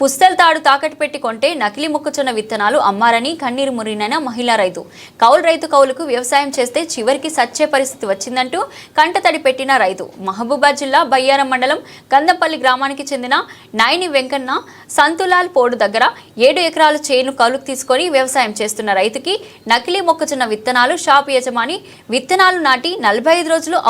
పుస్తల తాడు తాకట్టు పెట్టి కొంటే నకిలీ మొక్కజొన్న విత్తనాలు అమ్మారని కన్నీరు మురినైన మహిళా రైతు. కౌలు రైతు కౌలుకు వ్యవసాయం చేస్తే చివరికి సచ్చే పరిస్థితి వచ్చిందంటూ కంటతడి పెట్టిన రైతు. మహబూబాద్ జిల్లా బయ్యారం మండలం కందంపల్లి గ్రామానికి చెందిన నాయని వెంకన్న సంతులాల్ పోడు దగ్గర ఏడు ఎకరాల చేను కౌలుకు తీసుకొని వ్యవసాయం చేస్తున్న రైతుకి నకిలీ మొక్కజొన్న విత్తనాలు షాపు యజమాని విత్తనాలు నాటి నలభై ఐదు రోజులు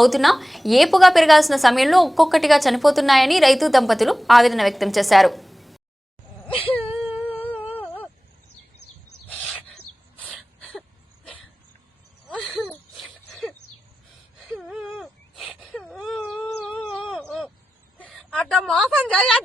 అవుతున్నా ఏపుగా పెరగాల్సిన సమయంలో ఒక్కొక్కటిగా చనిపోతున్నాయని రైతు దంపతులు ఆవేదన వ్యక్తం చేశారు.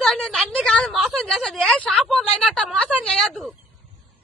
చేయొద్దు నన్ను కాదు మోసం చేసేది. ఏ షాప్ వాళ్ళు మోసం చేయొద్దు.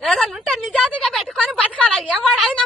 ఏదైనా ఉంటే నిజాతిగా పెట్టుకొని బతకాలి. ఎవడైనా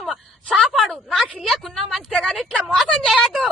షాపాడు నాకు ఇయ్యకున్నా మంచిదే కానీ ఇట్లా మోసం చేయొద్దు.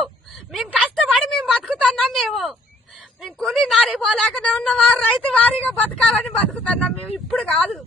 మేము కష్టపడి మేము బతుకుతున్నాం మేము. మేము కూలి నారిపోలేకనే ఉన్న వారు రైతు వారిగా బతకాలని బతుకుతున్నాం మేము. ఇప్పుడు కాదు.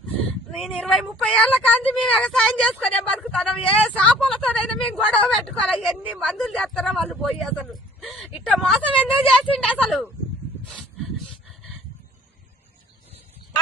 నేను ఇరవై ముప్పై ఏళ్ళ కాంతి మేము వ్యవసాయం చేసుకునే బతుకుతున్నాం. ఏ షాపులతోనైనా మేము గొడవ పెట్టుకోవాలి. ఎన్ని మందులు చేస్తారో వాళ్ళు పోయి అసలు. ఇట్ట మోసం ఎందుకు చేసిండే అసలు?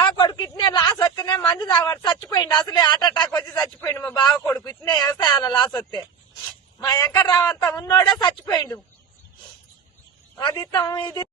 బావ కొడుకు ఇట్నే లాస్ వస్తేనే మందు తాగాడు. చచ్చిపోయిండు. అసలే హార్ట్ అటాక్ వచ్చి చచ్చిపోయిండు మా బావ కొడుకు. ఇట్నే వ్యవసాయాల లాస్ వస్తే. మా వెంకట్రావు అంత ఉన్నోడే చచ్చిపోయిండు. అది ఇది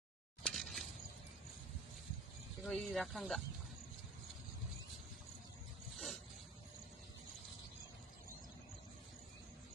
ఈ రకంగా.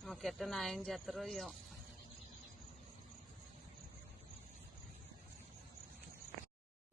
మాకెట్ట న్యాయం చేస్తారో ఏమో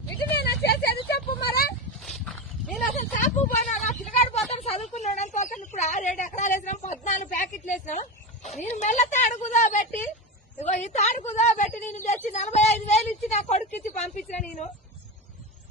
ఇది నేను చేసేది చెప్పు మరా నేను అసలు షాపు పోయినా నా పిల్లగాడు పోతాం చదువుకున్నాడు అని పోతాను ఇప్పుడు ఆరేడు ఎకరాలు వేసినాం పద్నాలుగు ప్యాకెట్లు వేసినాం. నేను మెల్ల తాడుకుదా పెట్టి ఇగో ఈ తాడుకుదా పెట్టి నేను తెచ్చి నలభై ఐదు వేలు ఇచ్చి నా కొడుకు ఇచ్చి పంపించిన నేను.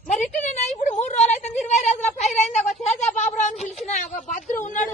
మరి ఇటు నేను ఇప్పుడు మూడు రోజులు అయితే ఇరవై రోజుల పైన అయింది. ఒక తేజ బాబురావు అని పిలిచిన ఒక భద్రు ఉన్నాడు.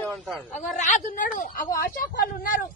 ఒక రాజు ఉన్నాడు. ఒక అశోక్ వాళ్ళు ఉన్నారు.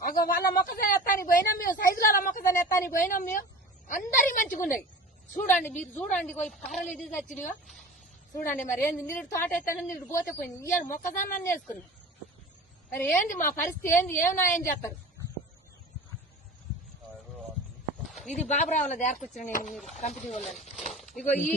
ఒక వాళ్ళ మొక్కజొన్న ఎత్తానికి పోయినాం మేము సైజుల మొక్కజొన్న ఎత్తానికి పోయినాం మేము. అందరి మంచిగా ఉన్నాయి చూడండి మీరు చూడండి పోయి పారలు ఇది తెచ్చినగా చూడండి మరి ఏంది మీరు తోట ఎత్తాను మీరు పోతే పోయింది. ఇయ్యాలి మొక్కజొన్న వేసుకున్నాం మరి ఏంది మా పరిస్థితి ఏంది? ఏం నాయం చేస్తారు? ఇది బాబురావుల దేరకొచ్చిన నేను మీరు కంపెనీ వాళ్ళని. ఇగో ఈ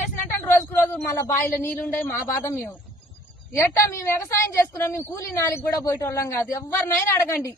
చేసినట్టు రోజుకు రోజు మళ్ళీ బావిలో నీళ్ళు ఉండే మా బాధ మేము. ఎట్టా మేము వ్యవసాయం చేసుకున్నాం మేము కూలీ నాలుగు కూడా పోయేటోళ్ళం కాదు. ఎవరినైనా అడగండి.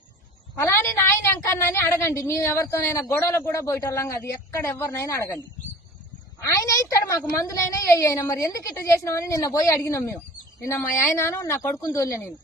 అలానే నాయన అంకన్నాని అడగండి. మేము ఎవరితోనైనా గొడవలకు కూడా పోయేటోళ్ళం కాదు. ఎక్కడ ఎవరినైనా అడగండి. ఆయన ఇస్తాడు మాకు మందులైనా ఏ అయినా మరి ఎందుకు ఇట్లా చేసినామని నిన్న పోయి అడిగినాం మేము. నిన్న మా ఆయనను నా కొడుకుని తోలే నేను.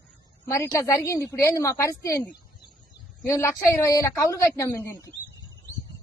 మరి ఇట్లా జరిగింది ఇప్పుడు ఏంది మా పరిస్థితి ఏంది? మేము లక్ష ఇరవై వేల కౌలు కట్టినాం మేము దీనికి.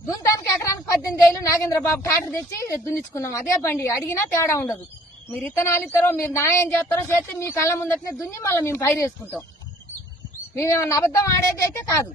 దుంతానికి ఎకరానికి పద్దెనిమిది వేలు నాగేంద్ర బాబు ట్రాక్టర్ తెచ్చి దున్నించుకున్నాం అదే బండి అడిగినా తేడా ఉండదు. మీరు ఇత్తనాలు ఇస్తారో మీరు న్యాయం చేస్తారో చేస్తే మీ కళ్ళ ముందట్నే దున్ని మళ్ళీ మేము పైరు వేసుకుంటాం. మేమేమన్నా అబద్ధం ఆడేది అయితే కాదు.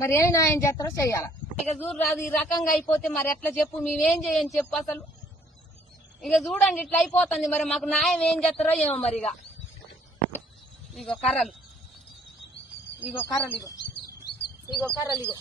మరి ఏమి న్యాయం చేస్తారో చేయాలా? ఇక చూడు రాదు ఈ రకంగా అయిపోతే మరి ఎట్లా చెప్పు? మేమేం చేయని చెప్పు అసలు? ఇక చూడండి ఇట్లా అయిపోతుంది మరి. మాకు న్యాయం ఏం చేస్తారో ఏమో మరి ఇక. ఇగో కర్రలు. ఇగో కర్రలు ఇగో. ఇగో కర్రలు ఇగో.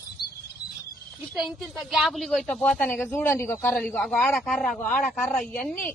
ఇట్లా ఇంత ఇంత గ్యాపులు ఇగో ఇట్లా పోతాను ఇక చూడండి ఇగో కర్రలు ఇగో. అగో ఆడ కర్ర అగో ఆడ కర్ర ఇవన్నీ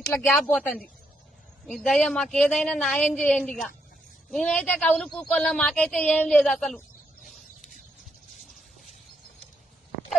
ఇట్లా గ్యాప్ పోతుంది. మీ దయ్య మాకు ఏదైనా న్యాయం చేయండి ఇక. మేమైతే కవులు పూకోళ్ళం మాకైతే ఏం లేదు అసలు.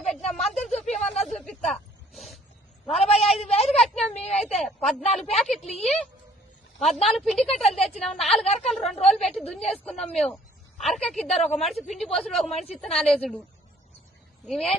పెట్టిన మందులు చూపించమన్నా చూపిస్తా. నలభై ఐదు వేలు కట్టినాం మేమైతే. పద్నాలుగు ప్యాకెట్లు ఇయ్యి పద్నాలుగు పిండి కట్టలు తెచ్చినాం నాలుగు అరకలు రెండు రోజులు పెట్టి దున్నేసుకున్నాం మేము. అరకకి ఇద్దరు ఒక మనిషి పిండి పోసుడు ఒక మనిషి ఇత్తనాలేసుడు. మేమేం